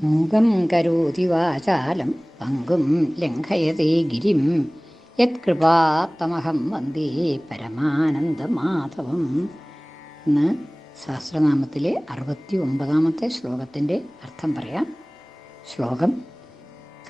മൂകം കരോതി വാചാലം പങ്കും ലംഘയതേ ഗിരിം. യത്കൃപാത്തമഹം വന്ദേ പരമാനന്ദമാധവം. എന്ന് സഹസ്രനാമത്തിലെ അറുപത്തി ഒമ്പതാമത്തെ ശ്ലോകത്തിന്റെ അർത്ഥം പറയാം. ശ്ലോകം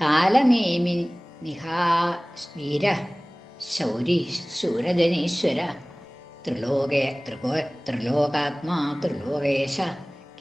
കാലനേമി നിഹാ ശൗരി ശൂരജനീശ്വര. ത്രിലോകേ ത്രികോ ത്രിലോകാത്മാ ത്രിലോകേശ.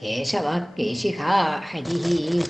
കേശവ കേശിഹ ഹരി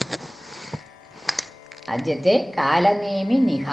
ആദ്യത്തെ കാലനേമി നിഹ.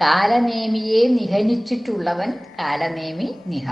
കാലനേമിയെ നിഹനിച്ചിട്ടുള്ളവൻ കാലനേമി നിഹ.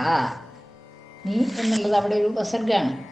നീ എന്നുള്ളത് അവിടെ ഒരു ഉപസർഗമാണ്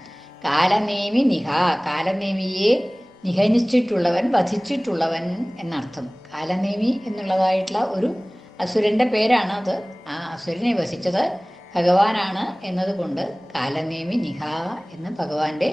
കാലനേമി നിഹ. കാലനേമിയെ നിഹനിച്ചിട്ടുള്ളവൻ വധിച്ചിട്ടുള്ളവൻ എന്നർത്ഥം. കാലനേമി എന്നുള്ളതായിട്ടുള്ള ഒരു അസുരന്റെ പേരാണ് അത് ആ അസുരനെ വസിച്ചത് ഭഗവാനാണ് എന്നതുകൊണ്ട് കാലനേമി നിഹാവ എന്ന് ഭഗവാന്റെ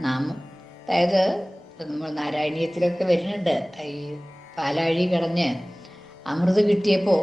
നാമം. അതായത് നമ്മൾ നാരായണീയത്തിലൊക്കെ വരുന്നുണ്ട്. ഈ പാലാഴി കടഞ്ഞ് അമൃത് കിട്ടിയപ്പോൾ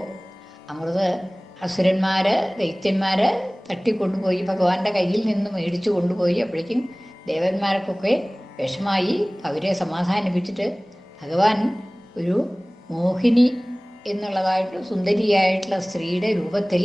അമൃത് അസുരന്മാര് ദൈത്യന്മാര് തട്ടിക്കൊണ്ടുപോയി ഭഗവാന്റെ കയ്യിൽ നിന്ന് മേടിച്ചു കൊണ്ടുപോയി. അപ്പോഴേക്കും ദേവന്മാർക്കൊക്കെ വിഷമായി അവരെ സമാധാനിപ്പിച്ചിട്ട് ഭഗവാൻ ഒരു മോഹിനി എന്നുള്ളതായിട്ട് സുന്ദരിയായിട്ടുള്ള സ്ത്രീയുടെ രൂപത്തിൽ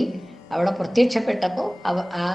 അവിടെ പ്രത്യക്ഷപ്പെട്ടപ്പോൾ അവ ആ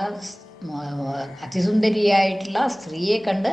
അതിസുന്ദരിയായിട്ടുള്ള സ്ത്രീയെ കണ്ട്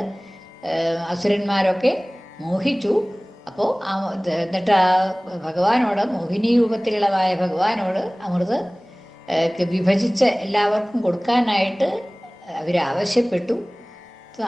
അസുരന്മാരൊക്കെ മോഹിച്ചു. അപ്പോൾ ആ എന്നിട്ട് ആ ഭഗവാനോട് മോഹിനി രൂപത്തിലുള്ളതായ ഭഗവാനോട് അമൃത് വിഭജിച്ച് എല്ലാവർക്കും കൊടുക്കാനായിട്ട് അവരാവശ്യപ്പെട്ടു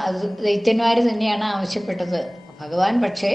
അത് ദൈത്യന്മാർ തന്നെയാണ് ആവശ്യപ്പെട്ടത്. ഭഗവാൻ പക്ഷേ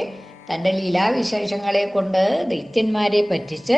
തന്റെ ലീലാവിശേഷങ്ങളെ കൊണ്ട് ദൈത്യന്മാരെ പറ്റിച്ച്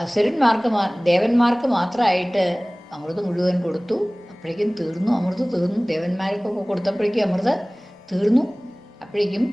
അസുരന്മാർക്ക് ദേവന്മാർക്ക് മാത്രമായിട്ട് അമൃത് മുഴുവൻ കൊടുത്തു. അപ്പോഴേക്കും തീർന്നു. അമൃത് തീർന്നു. ദേവന്മാർക്കൊക്കെ കൊടുത്തപ്പോഴേക്കും അമൃത് തീർന്നു. അപ്പോഴേക്കും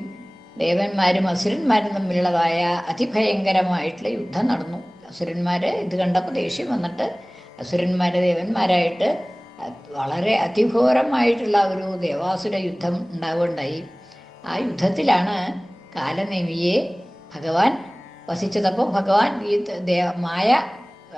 ദേവന്മാരും അസുരന്മാരും തമ്മിലുള്ളതായ അതിഭയങ്കരമായിട്ടുള്ള യുദ്ധം നടന്നു. അസുരന്മാർ ഇത് കണ്ടപ്പോൾ ദേഷ്യം വന്നിട്ട് അസുരന്മാർ ദേവന്മാരായിട്ട് വളരെ അതിഘോരമായിട്ടുള്ള ഒരു ദേവാസുര യുദ്ധം ഉണ്ടാവുകയുണ്ടായി. ആ യുദ്ധത്തിലാണ് കാലനേമിയെ ഭഗവാൻ വസിച്ചതപ്പോൾ ഭഗവാൻ ഈ മായ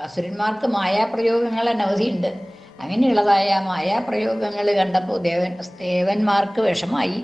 അസുരന്മാർക്ക് മായാപ്രയോഗങ്ങൾ അനവധിയുണ്ട്. അങ്ങനെയുള്ളതായ മായാപ്രയോഗങ്ങൾ കണ്ടപ്പോൾ ദേവൻ ദേവന്മാർക്ക് വിഷമായി.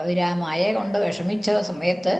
അവർ ആ മായ കൊണ്ട് വിഷമിച്ച സമയത്ത്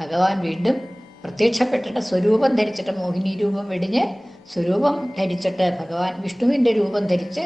ഭഗവാൻ വീണ്ടും പ്രത്യക്ഷപ്പെട്ടിട്ട് സ്വരൂപം ധരിച്ചിട്ട് മോഹിനി രൂപം വെടിഞ്ഞ് സ്വരൂപം ധരിച്ചിട്ട് ഭഗവാൻ വിഷ്ണുവിന്റെ രൂപം ധരിച്ച്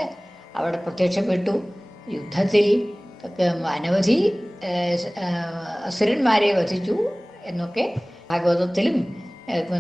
അവിടെ പ്രത്യക്ഷപ്പെട്ടു. യുദ്ധത്തിൽ അനവധി അസുരന്മാരെ വധിച്ചു എന്നൊക്കെ ഭാഗവതത്തിലും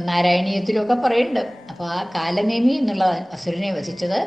നാരായണീയത്തിലും ഒക്കെ പറയുന്നുണ്ട്. അപ്പോൾ ആ കാലനേമി എന്നുള്ള അസുരനെ വസിച്ചത്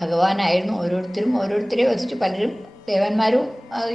ഭഗവാനായിരുന്നു. ഓരോരുത്തരും ഓരോരുത്തരെ വസിച്ചു. പലരും ദേവന്മാരും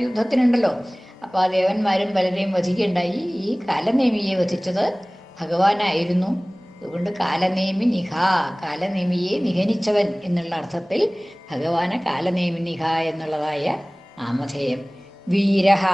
യുദ്ധത്തിനുണ്ടല്ലോ. അപ്പോൾ ആ ദേവന്മാരും പലരെയും വധിക്കുകയുണ്ടായി ഈ കാലനേമിയെ വധിച്ചത് ഭഗവാനായിരുന്നു. അതുകൊണ്ട് കാലനേമി നിഹ കാലനേമിയെ നിഹനിച്ചവൻ എന്നുള്ള അർത്ഥത്തിൽ ഭഗവാന് കാലനേമി നിഹ എന്നുള്ളതായ നാമധേയം. വീരഹ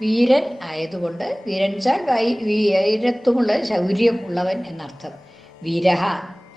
വീരൻ ആയതുകൊണ്ട് വീരൻസാൽ വൈ വീരത്വമുള്ള ശൗര്യം ഉള്ളവൻ എന്നർത്ഥം. വീരഹ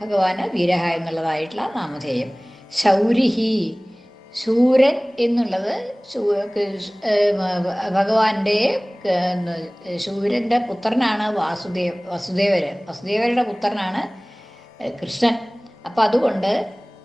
ഭഗവാന് വീരഹ എന്നുള്ളതായിട്ടുള്ള നാമധേയം. ശൗരിഹി ശൂരൻ എന്നുള്ളത് ഭഗവാന്റെ ശൂരന്റെ പുത്രനാണ് വാസുദേവ് വസുദേവര്. വസുദേവരുടെ പുത്രനാണ് കൃഷ്ണൻ. അപ്പം അതുകൊണ്ട്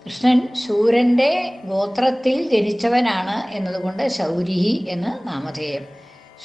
കൃഷ്ണൻ ശൂരന്റെ ഗോത്രത്തിൽ ജനിച്ചവനാണ് എന്നതുകൊണ്ട് ശൗരിഹി എന്ന് നാമധേയം.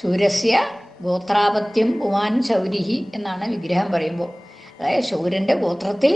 ശൂരസ്യ ഗോത്രാപത്യം പുമാൻ ശൗരിഹി എന്നാണ് വിഗ്രഹം പറയുമ്പോൾ. അതായത് ശൗരന്റെ ഗോത്രത്തിൽ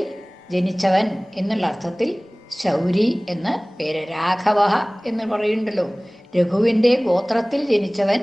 ജനിച്ചവൻ എന്നുള്ള അർത്ഥത്തിൽ ശൗരി എന്ന് പേര്. രാഘവ എന്ന് പറയുന്നുണ്ടല്ലോ. രഘുവിന്റെ ഗോത്രത്തിൽ ജനിച്ചവൻ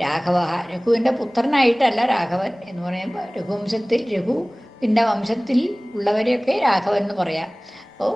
രാഘവ. രഘുവിന്റെ പുത്രനായിട്ടല്ല രാഘവൻ എന്ന് പറയുമ്പോൾ രഘുവംശത്തിൽ രഘുവിന്റെ വംശത്തിൽ ഉള്ളവരെയൊക്കെ രാഘവൻ എന്ന് പറയാം. അപ്പോൾ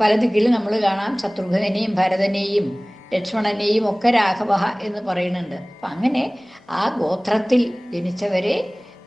പല ദിക്കിലും നമ്മൾ കാണാം ശത്രുഘ്നെയും ഭരതനെയും ലക്ഷ്മണനെയും ഒക്കെ രാഘവ എന്ന് പറയുന്നുണ്ട്. അപ്പം അങ്ങനെ ആ ഗോത്രത്തിൽ ജനിച്ചവരെ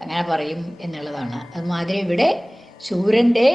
അങ്ങനെ പറയും എന്നുള്ളതാണ്. അതുമാതിരി ഇവിടെ ശൂരന്റെ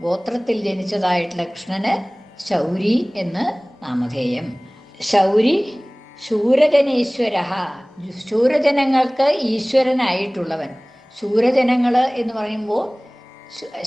ഗോത്രത്തിൽ ജനിച്ചതായിട്ടുള്ള കൃഷ്ണന് ശൗരി എന്ന് നാമധേയം. ശൗരി ശൂരജനേശ്വര ശൂരജനങ്ങൾക്ക് ഈശ്വരനായിട്ടുള്ളവൻ. ശൂരജനങ്ങൾ എന്ന് പറയുമ്പോൾ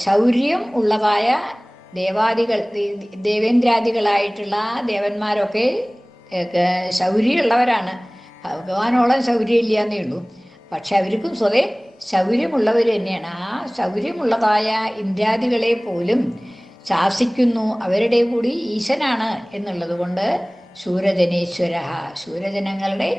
ശൗര്യം ഉള്ളതായ ദേവാദികൾ ദേവേന്ദ്രാദികളായിട്ടുള്ള ദേവന്മാരൊക്കെ ശൗര്യമുള്ളവരാണ് ഭഗവാനോളം ശൗര്യമില്ലാന്നേ ഉള്ളൂ. പക്ഷെ അവർക്കും സ്വതേ ശൗര്യമുള്ളവർ തന്നെയാണ്. ആ ശൗര്യമുള്ളതായ ഇന്ദ്രാദികളെ പോലും ശാസിക്കുന്നു. അവരുടെ കൂടി ഈശനാണ് എന്നുള്ളത് കൊണ്ട് ശൂരജനേശ്വര ശൂരജനങ്ങളുടെ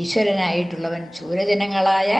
ഈശ്വരനായിട്ടുള്ളവൻ ശൂരജനങ്ങളായ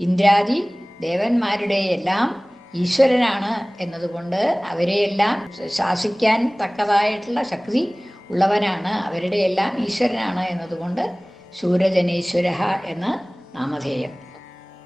ഇന്ദ്രാദി ദേവന്മാരുടെ എല്ലാം ഈശ്വരനാണ് എന്നതുകൊണ്ട് അവരെയെല്ലാം ശാസിക്കാൻ തക്കതായിട്ടുള്ള ശക്തി ഉള്ളവനാണ് അവരുടെ എല്ലാം ഈശ്വരനാണ് എന്നതുകൊണ്ട് ശൂരജനേശ്വര എന്ന നാമധേയം.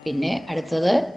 പിന്നെ അടുത്തത്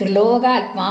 ത്രിലോകാത്മാ.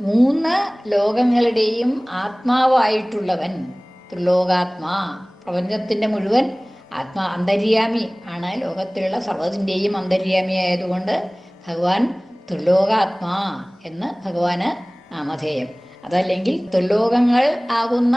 മൂന്ന് ലോകങ്ങളുടെയും ആത്മാവായിട്ടുള്ളവൻ ത്രിലോകാത്മാ. പ്രപഞ്ചത്തിന്റെ മുഴുവൻ ആത്മാ അന്തര്യാമി ആണ്. ലോകത്തിലുള്ള സർവതിന്റെയും അന്തര്യാമി ആയതുകൊണ്ട് ഭഗവാൻ ത്രിലോകാത്മാ എന്ന് ഭഗവാന് നാമധേയം. അതല്ലെങ്കിൽ ത്രിലോകങ്ങൾ ആകുന്ന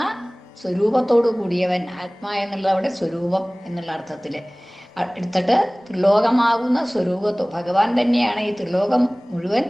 സ്വരൂപത്തോടു കൂടിയവൻ ആത്മാ എന്നുള്ള അവിടെ സ്വരൂപം എന്നുള്ള അർത്ഥത്തിൽ എടുത്തിട്ട് ത്രിലോകമാകുന്ന സ്വരൂപത്തോ ഭഗവാൻ തന്നെയാണ് ഈ ത്രിലോകം മുഴുവൻ.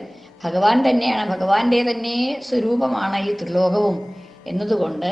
ഭഗവാൻ തന്നെയാണ് ഭഗവാന്റെ തന്നെ സ്വരൂപമാണ് ഈ ത്രിലോകവും എന്നതുകൊണ്ട്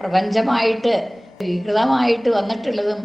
പ്രപഞ്ചമായിട്ട് വികൃതമായിട്ട് വന്നിട്ടുള്ളതും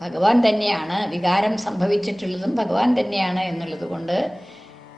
ഭഗവാൻ തന്നെയാണ് വികാരം സംഭവിച്ചിട്ടുള്ളതും ഭഗവാൻ തന്നെയാണ് എന്നുള്ളത് കൊണ്ട്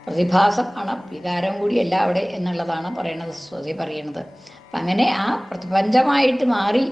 പ്രതിഭാസമാണ് വികാരം എല്ലാം അവിടെ എന്നുള്ളതാണ് പറയണത് സ്വതി പറയണത്. അപ്പം അങ്ങനെ ആ പ്രപഞ്ചമായിട്ട് മാറി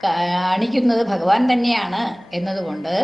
കാണിക്കുന്നത് ഭഗവാൻ തന്നെയാണ് എന്നതുകൊണ്ട്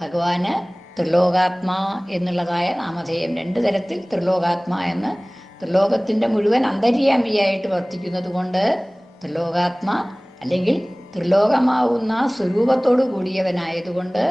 ഭഗവാന് ത്രിലോകാത്മാ എന്നുള്ളതായ നാമധേയം രണ്ട് തരത്തിൽ ത്രിലോകാത്മാ എന്ന് ത്രിലോകത്തിന്റെ മുഴുവൻ അന്തര്യാമിയായിട്ട് വർത്തിക്കുന്നത് കൊണ്ട് ത്രിലോകാത്മാ അല്ലെങ്കിൽ ത്രിലോകമാവുന്ന സ്വരൂപത്തോടു കൂടിയവനായതുകൊണ്ട്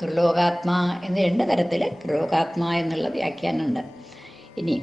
ത്രിലോകാത്മാ എന്ന് രണ്ട് തരത്തിൽ ത്രിലോകാത്മാ എന്നുള്ള വ്യാഖ്യാനമുണ്ട്. ഇനി.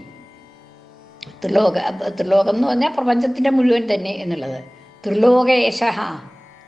ത്രിലോക ത്രിലോകം എന്ന് പറഞ്ഞാൽ പ്രപഞ്ചത്തിന്റെ മുഴുവൻ തന്നെ എന്നുള്ളത്. ത്രിലോകേശ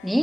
നീ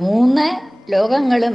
മൂന്ന് ലോകങ്ങളും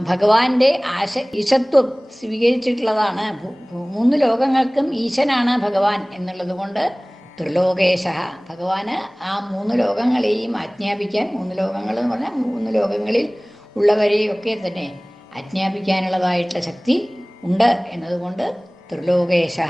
ഭഗവാന്റെ ആശ ഈശത്വം സ്വീകരിച്ചിട്ടുള്ളതാണ്. മൂന്ന് ലോകങ്ങൾക്കും ഈശനാണ് ഭഗവാൻ എന്നുള്ളത് കൊണ്ട് ത്രിലോകേശ ഭഗവാന് ആ മൂന്ന് ലോകങ്ങളെയും ആജ്ഞാപിക്കാൻ മൂന്ന് ലോകങ്ങൾ എന്ന് പറഞ്ഞാൽ മൂന്ന് ലോകങ്ങളിൽ ഉള്ളവരെയൊക്കെ തന്നെ ആജ്ഞാപിക്കാനുള്ളതായിട്ടുള്ള ശക്തി ഉണ്ട് എന്നതുകൊണ്ട് ത്രിലോകേശ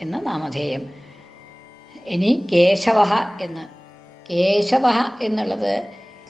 എന്ന നാമധേയം. ഇനി കേശവ എന്ന്. കേശവ എന്നുള്ളത്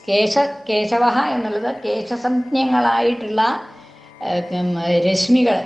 കേശ കേശവ എന്നുള്ളത് കേശസംജ്ഞങ്ങളായിട്ടുള്ള രശ്മികൾ.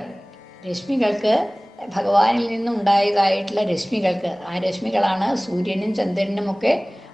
രശ്മികൾക്ക് ഭഗവാനിൽ നിന്നുണ്ടായതായിട്ടുള്ള രശ്മികൾക്ക്. ആ രശ്മികളാണ് സൂര്യനും ചന്ദ്രനുമൊക്കെ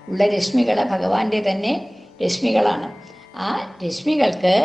ഉള്ള രശ്മികൾ ഭഗവാന്റെ തന്നെ രശ്മികളാണ്. ആ രശ്മികൾക്ക്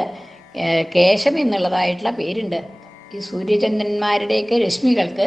കേശം എന്നുള്ളതായിട്ടുള്ള പേരുണ്ട്. ഈ സൂര്യചന്ദ്രന്മാരുടെയൊക്കെ രശ്മികൾക്ക്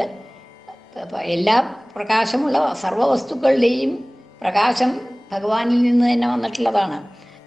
എല്ലാ പ്രകാശമുള്ള സർവ വസ്തുക്കളുടെയും പ്രകാശം ഭഗവാനിൽ നിന്ന് തന്നെ വന്നിട്ടുള്ളതാണ്.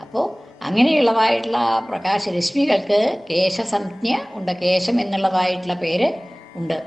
അപ്പോൾ അങ്ങനെയുള്ളതായിട്ടുള്ള ആ പ്രകാശരശ്മികൾക്ക് കേശസംജ്ഞ ഉണ്ട്. കേശം എന്നുള്ളതായിട്ടുള്ള പേര് ഉണ്ട്.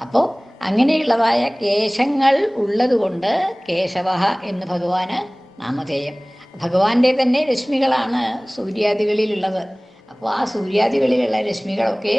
അപ്പോൾ അങ്ങനെയുള്ളതായ കേശങ്ങൾ ഉള്ളതുകൊണ്ട് കേശവ എന്ന് ഭഗവാന് നാമധേയം. ഭഗവാന്റെ തന്നെ രശ്മികളാണ് സൂര്യാദികളിലുള്ളത്. അപ്പോൾ ആ സൂര്യാദികളിലുള്ള രശ്മികളൊക്കെ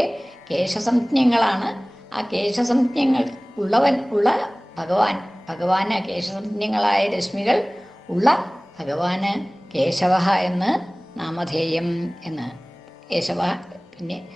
കേശസംജ്ഞങ്ങളാണ്. ആ കേശസംജ്ഞങ്ങൾ ഉള്ളവൻ ഉള്ള ഭഗവാൻ. ഭഗവാന് കേശസംജ്ഞങ്ങളായ രശ്മികൾ ഉള്ള ഭഗവാന് കേശവ എന്ന് നാമധേയം എന്ന്. കേശവ പിന്നെ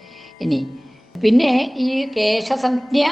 ഇനി. പിന്നെ ഈ കേശസംജ്ഞ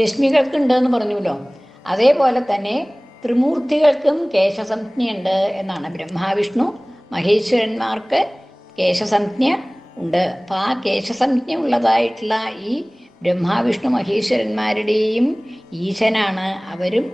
രശ്മികൾക്കുണ്ട് എന്ന് പറഞ്ഞുല്ലോ അതേപോലെ തന്നെ ത്രിമൂർത്തികൾക്കും കേശസംജ്ഞയുണ്ട് എന്നാണ്. ബ്രഹ്മാവിഷ്ണു മഹേശ്വരന്മാർക്ക് കേശസംജ്ഞ ഉണ്ട്. അപ്പം ആ കേശസംജ്ഞ ഉള്ളതായിട്ടുള്ള ഈ ബ്രഹ്മാവിഷ്ണു മഹേശ്വരന്മാരുടെയും ഈശനാണ് അവരും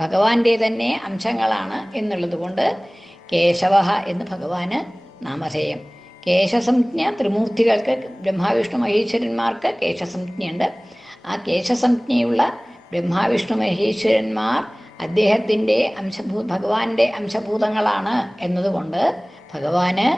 ഭഗവാന്റെ തന്നെ അംശങ്ങളാണ് എന്നുള്ളത് കൊണ്ട് കേശവ എന്ന് ഭഗവാന് നാമധേയം. കേശസംജ്ഞ ത്രിമൂർത്തികൾക്ക് ബ്രഹ്മാവിഷ്ണു മഹേശ്വരന്മാർക്ക് കേശസംജ്ഞയുണ്ട്. ആ കേശസംജ്ഞയുള്ള ബ്രഹ്മാവിഷ്ണു മഹേശ്വരന്മാർ അദ്ദേഹത്തിന്റെ അംശഭൂ ഭഗവാന്റെ അംശഭൂതങ്ങളാണ് എന്നതുകൊണ്ട് ഭഗവാന്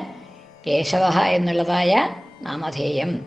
കേശവ എന്നുള്ളതായ നാമധേയം.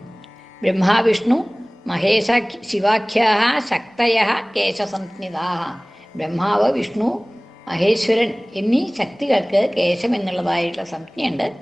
ബ്രഹ്മാവിഷ്ണു മഹേശ ശിവാഖ്യാ ശക്തയ കേശസംജ്ഞിതാ ബ്രഹ്മാവ് വിഷ്ണു മഹേശ്വരൻ എന്നീ ശക്തികൾക്ക് കേശം എന്നുള്ളതായിട്ടുള്ള സംജ്ഞയുണ്ട്.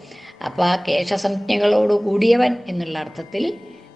അപ്പോൾ ആ കേശസംജ്ഞകളോട് കൂടിയവൻ എന്നുള്ള അർത്ഥത്തിൽ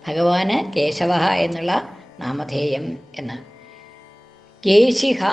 ഭഗവാന് കേശവ എന്നുള്ള നാമധേയം എന്ന്. കേശിഹ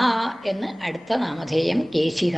എന്ന് അടുത്ത നാമധേയം കേശിഹ.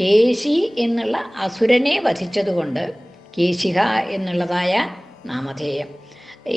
കേശി എന്നുള്ള അസുരനെ വധിച്ചതുകൊണ്ട് കേശിഹ എന്നുള്ളതായ നാമധേയം.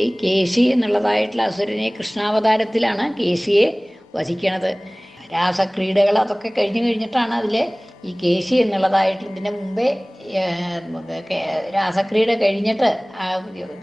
ഈ കേശി എന്നുള്ളതായിട്ടുള്ള അസുരനെ കൃഷ്ണാവതാരത്തിലാണ് കേശിയെ വധിക്കണത്. രാസക്രീഡകൾ അതൊക്കെ കഴിഞ്ഞു കഴിഞ്ഞിട്ടാണ് അതിൽ ഈ കേശി എന്നുള്ളതായിട്ട് ഇതിന്റെ മുമ്പേ രാസക്രീഡ കഴിഞ്ഞിട്ട്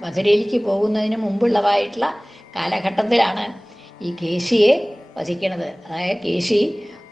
മധുരയിലേക്ക് പോകുന്നതിന് മുമ്പുള്ളതായിട്ടുള്ള കാലഘട്ടത്തിലാണ് ഈ കേശിയെ വധിക്കണത്. അതായത് കേശി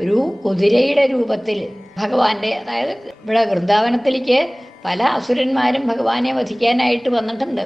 ഒരു കുതിരയുടെ രൂപത്തിൽ ഭഗവാന്റെ അതായത് ഇവിടെ വൃന്ദാവനത്തിലേക്ക് പല അസുരന്മാരും ഭഗവാനെ വധിക്കാനായിട്ട് വന്നിട്ടുണ്ട്.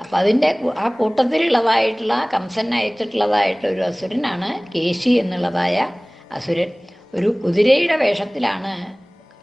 അപ്പം അതിന്റെ ആ കൂട്ടത്തിലുള്ളതായിട്ടുള്ള കംസൻ അയച്ചിട്ടുള്ളതായിട്ട് ഒരു അസുരനാണ് കേശി എന്നുള്ളതായ അസുരൻ. ഒരു കുതിരയുടെ വേഷത്തിലാണ്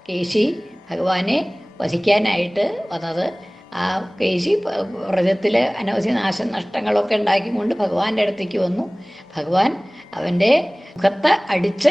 കേശി ഭഗവാനെ വധിക്കാനായിട്ട് വന്നത്. ആ കേശി വ്രതത്തിൽ അനവധി നാശനഷ്ടങ്ങളൊക്കെ ഉണ്ടാക്കിക്കൊണ്ട് ഭഗവാന്റെ അടുത്തേക്ക് വന്നു. ഭഗവാൻ അവന്റെ മുഖത്ത് അടിച്ച്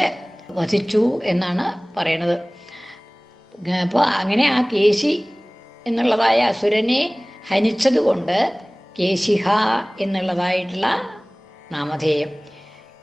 വധിച്ചു എന്നാണ് പറയണത്. അപ്പോൾ അങ്ങനെ ആ കേശി എന്നുള്ളതായ അസുരനെ ഹനിച്ചതുകൊണ്ട് കേശിഹ എന്നുള്ളതായിട്ടുള്ള നാമധേയം.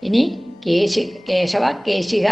ഇനി കേശി കേശവ കേശിഹ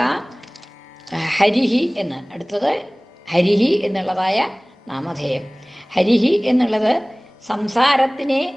ഹരിഹി എന്ന്. അടുത്തത് ഹരിഹി എന്നുള്ളതായ നാമധേയം. ഹരിഹി എന്നുള്ളത് സംസാരത്തിനെ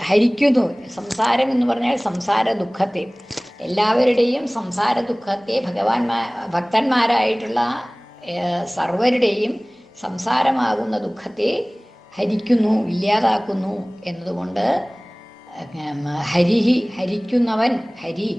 ഹരിക്കുന്നു. സംസാരം എന്ന് പറഞ്ഞാൽ സംസാര ദുഃഖത്തെ. എല്ലാവരുടെയും സംസാര ദുഃഖത്തെ ഭഗവാൻ ഭക്തന്മാരായിട്ടുള്ള സർവരുടെയും സംസാരമാകുന്ന ദുഃഖത്തെ ഹരിക്കുന്നു ഇല്ലാതാക്കുന്നു എന്നതുകൊണ്ട് ഹരിഹി ഹരിക്കുന്നവൻ ഹരി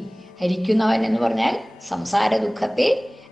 ഹരിക്കുന്നവൻ എന്ന് പറഞ്ഞാൽ സംസാര ദുഃഖത്തെ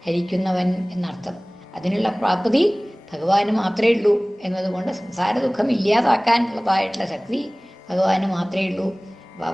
ഹരിക്കുന്നവൻ എന്നർത്ഥം. അതിനുള്ള പ്രാപ്തി ഭഗവാന് മാത്രമേ ഉള്ളൂ എന്നതുകൊണ്ട് സംസാര ദുഃഖം ഇല്ലാതാക്കാനുള്ളതായിട്ടുള്ള ശക്തി ഭഗവാന് മാത്രമേ ഉള്ളൂ.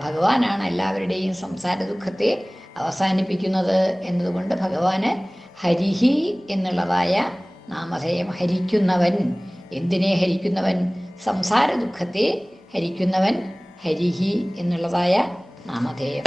ഭഗവാനാണ് എല്ലാവരുടെയും സംസാര ദുഃഖത്തെ അവസാനിപ്പിക്കുന്നത് എന്നതുകൊണ്ട് ഭഗവാന് ഹരിഹി എന്നുള്ളതായ നാമധേയം ഹരിക്കുന്നവൻ. എന്തിനെ ഹരിക്കുന്നവൻ? സംസാര ദുഃഖത്തെ ഹരിക്കുന്നവൻ ഹരിഹി എന്നുള്ളതായ നാമധേയം.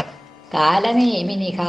കാലനേമിനിഹ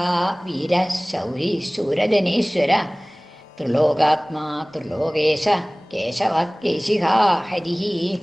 വീര ശൗരി ശൂരജനേശ്വര. ത്രിലോകാത്മാ ത്രിലോകേശ കേശവ കേശിഹ ഹരിഹി.